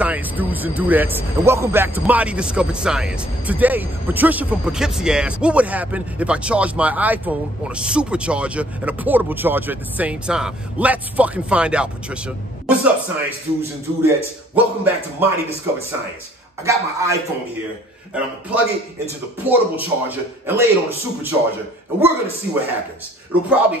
science dudes and dudettes, and welcome back to Mahdiy Discovered Science. Today, Patricia from Poughkeepsie asked, what would happen if I charged my iPhone on a supercharger and a portable charger at the same time? Let's fucking find out, Patricia. What's up, science dudes and dudettes? Welcome back to Mahdiy Discovered Science. I got my iPhone here, and I'm gonna plug it into the portable charger and lay it on the supercharger, and we're gonna see what happens. It'll probably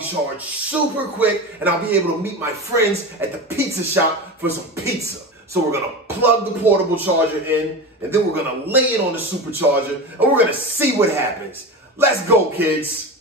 charge super quick, and I'll be able to meet my friends at the pizza shop for some pizza. So we're gonna plug the portable charger in, and then we're gonna lay it on the supercharger, and we're gonna see what happens. Let's go, kids.